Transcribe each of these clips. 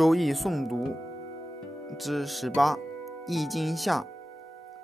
周易诵读之十八，《易经》下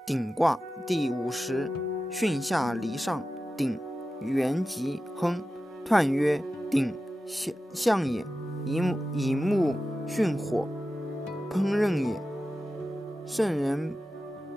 鼎卦第五十，巽下离上，鼎元吉亨，彖曰鼎象象也，以以木巽火，烹饪也。圣人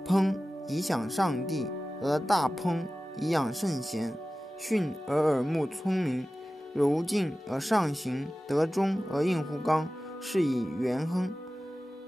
烹以享上帝，而大烹以养圣贤。巽而耳目聪明，柔静而上行，得中而应乎刚。是以元亨。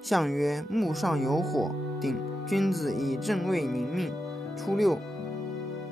象曰：木上有火，鼎。君子以正位明命。初六，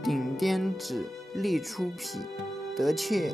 鼎颠止，利出脾，得妾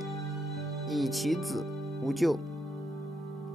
以其子，无咎。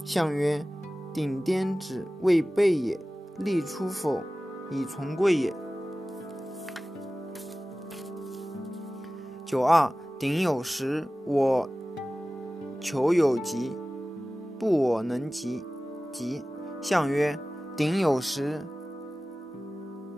象曰：鼎颠止，未备也。利出否，以从贵也。九二，鼎有时，我求有疾。不我能及，及象曰：鼎有时，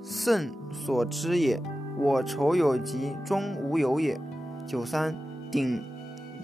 圣所知也；我愁有疾，终无有也。九三，鼎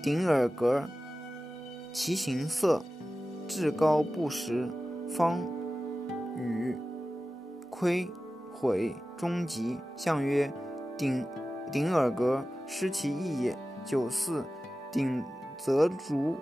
鼎耳革，其形色，至高不实，方与亏毁终极。象曰：鼎鼎耳革，失其义也。九四，鼎则足。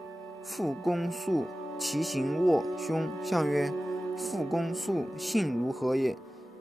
复公素，其行卧凶。象曰：复公素，性如何也？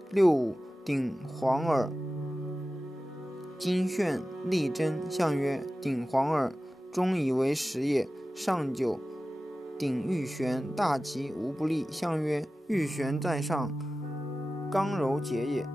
六五，鼎黄耳，金炫利贞。象曰：鼎黄耳，终以为实也。上九，鼎玉悬，大吉，无不利。象曰：玉悬在上，刚柔节也。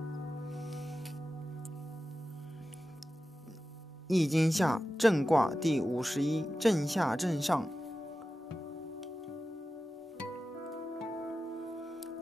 易经下震卦第五十一，震下震上。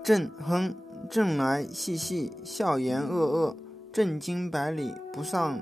震亨，震来细细，笑言恶恶，震惊百里，不丧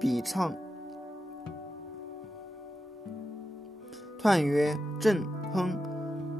比苍。彖曰：震亨，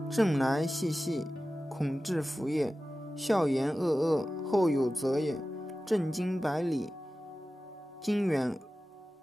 震来细细，恐至福也；笑言恶恶，后有则也。震惊百里，惊远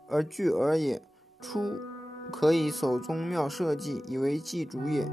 而惧而也。初可以手中妙社稷，以为祭主也。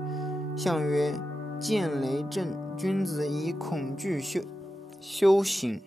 象曰。见雷震，君子以恐惧修修行。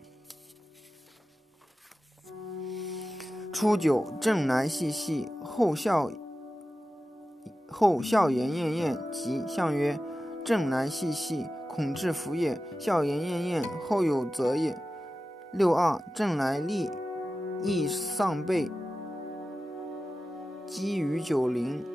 初九，震来细细，后笑后笑言晏晏，吉。象曰：震来细细，恐至福也；笑言晏晏，后有则也。六二，震来利，益丧备，积于九陵。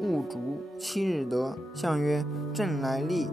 戊卒，七日得。象曰：震来立，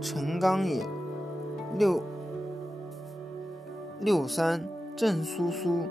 成刚也。六六三，正苏苏，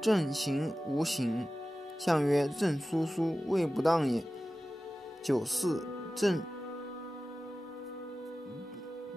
正行无形。象曰：正苏苏，位不当也。九四，震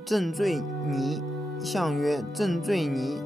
震坠泥。象曰：震坠泥，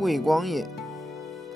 未光也。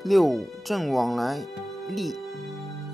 六五，正往来立。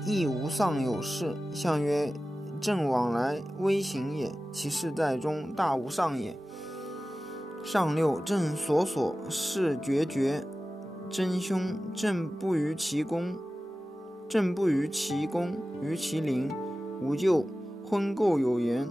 亦无上有事，象曰：正往来，微行也；其事在中，大无上也。上六，正所所，事决绝，真凶，正不于其功，正不于其功，于其灵，无咎。婚垢有言，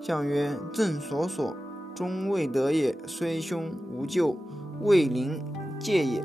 象曰：正所所，终未得也，虽凶，无咎，未灵，戒也。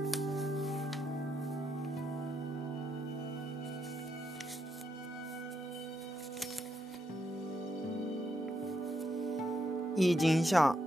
易经下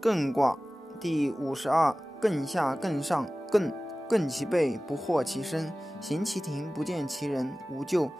艮卦第五十二，艮下艮上，艮艮其背，不惑其身，行其庭，不见其人，无咎。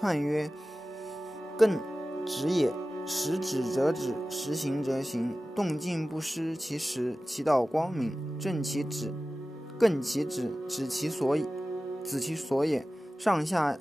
彖曰：艮止也，时止则止，时行则行，动静不失其时，其道光明。正其止，艮其止，止其所以，止其所也。上下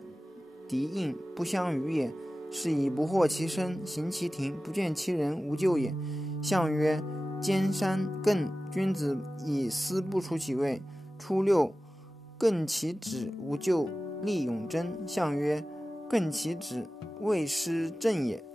敌应，不相与也。是以不惑其身，行其庭，不见其人，无咎也。象曰：兼山艮，君子以思不出其位。初六，艮其趾，无咎，立永贞。象曰：艮其趾，未失正也。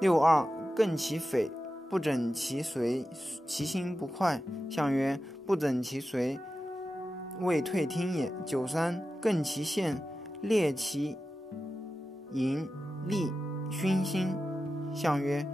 六二，艮其匪，不整其随，其心不快。象曰：不整其随，未退听也。九三，艮其线，列其营。利熏心，象曰：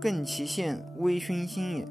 更其现，微熏心也。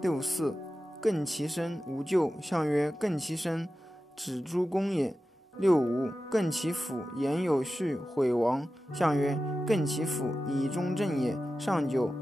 六四，更其身，无咎，象曰：更其身，止诸公也。六五，更其府，言有序，毁亡，象曰：更其府，以中正也。上九，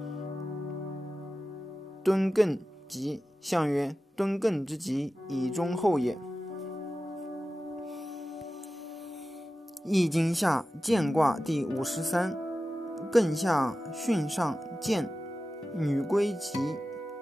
敦艮吉，象曰：敦艮之吉，以忠厚也。易经下见卦第五十三，艮下巽上见，女归吉，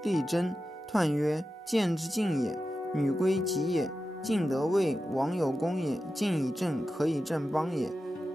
利贞。彖曰：见之进也，女归吉也。进得位，王有功也；进以正，可以正邦也。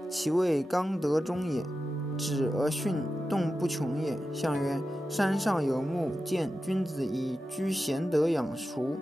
其位刚得中也。止而巽，动不穷也。象曰：山上有木，见君子以居贤德养俗。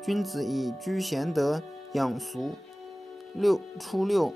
君子以居贤德养俗。六初六，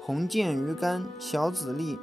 鸿渐于干，小子立，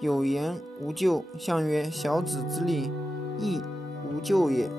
有言无咎。象曰：小子之立，亦无咎也。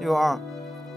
六二。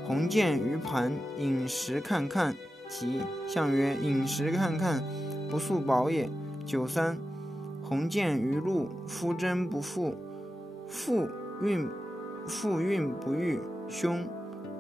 鸿渐于盘，饮食看看，吉。象曰：饮食看看，不素饱也。九三，鸿渐于陆，夫贞不复，复运，复运不遇，凶。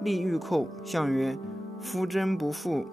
利欲寇。象曰：夫贞不复，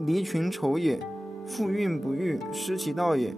离群丑也。复运不遇，失其道也。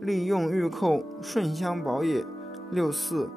利用欲寇，顺相保也。六四，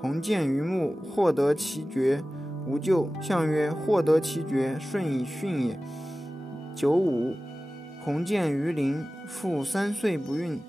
鸿渐于木，获得其绝。无咎。象曰：获得其绝，顺以训也。九五，鸿渐于林，复三岁不孕。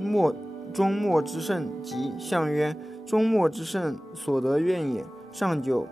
末终末之盛，吉。象曰：终末之盛，所得愿也。上九，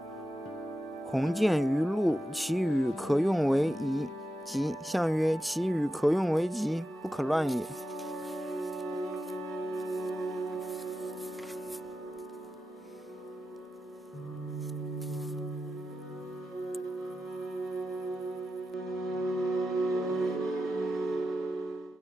鸿渐于陆，其羽可用为仪，吉。象曰：其羽可用为吉，不可乱也。